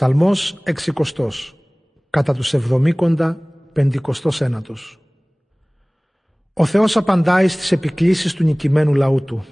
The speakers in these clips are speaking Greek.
Ψαλμός εξικοστός, κατά τους εβδομήκοντα πεντηκοστός ένατος. Ο Θεός απαντάει στις επικλήσεις του νικημένου λαού του.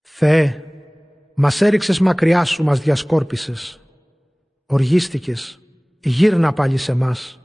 Θεέ, μας έριξες μακριά σου, μας διασκόρπισες. Οργίστηκες, γύρνα πάλι σε μας.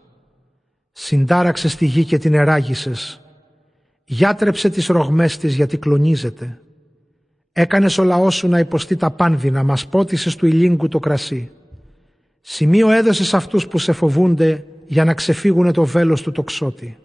Συντάραξες τη γη και την εράγησες. Γιάτρεψε τις ρογμές της γιατί κλονίζεται. Έκανες ο λαός σου να υποστεί τα πάνδυνα, μας πότισες του ηλίγκου το κρασί. Σημείο έδωσες αυτούς που σε φοβούνται για να ξεφύγουνε το βέλος του τοξότη.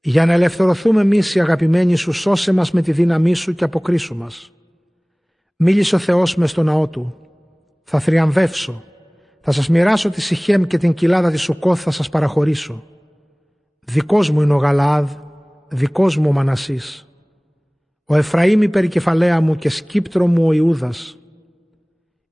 Για να ελευθερωθούμε εμείς οι αγαπημένοι σου, σώσε μας με τη δύναμή σου και αποκρίσου μας. Μίλησε ο Θεός μες στο ναό του. Θα θριαμβεύσω. Θα σας μοιράσω τη Σιχέμ και την κοιλάδα της Σουκόθ θα σας παραχωρήσω. Δικός μου είναι ο Γαλαάδ, δικός μου ο Μανασής. Ο Εφραήμ η περικεφαλαία μου και σκύπτρο μου ο Ιούδας.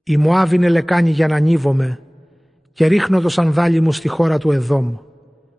Η Μωάβ είναι λεκάνη για να ανίβομαι και ρίχνω το σανδάλι μου στη χώρα του Εδόμ,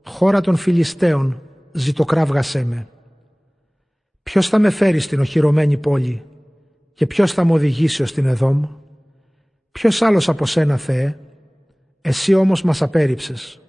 χώρα των Φιλιστέων, ζητοκράβγασέ με. Ποιος θα με φέρει στην οχυρωμένη πόλη και ποιος θα μου οδηγήσει ως την Εδόμ; Ποιος άλλος από σένα Θεέ, εσύ όμως μας απέριψες.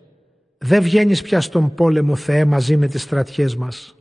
Δεν βγαίνεις πια στον πόλεμο Θεέ μαζί με τις στρατιές μας.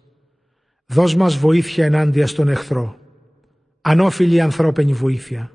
Δώσ' μας βοήθεια ενάντια στον εχθρό. Ανώφιλη ανθρώπινη βοήθεια.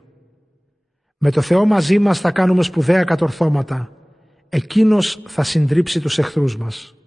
Με το Θεό μαζί μας θα κάνουμε σπουδαία κατορθώματα. Εκείνος θα συντρίψει τους εχθρούς μας.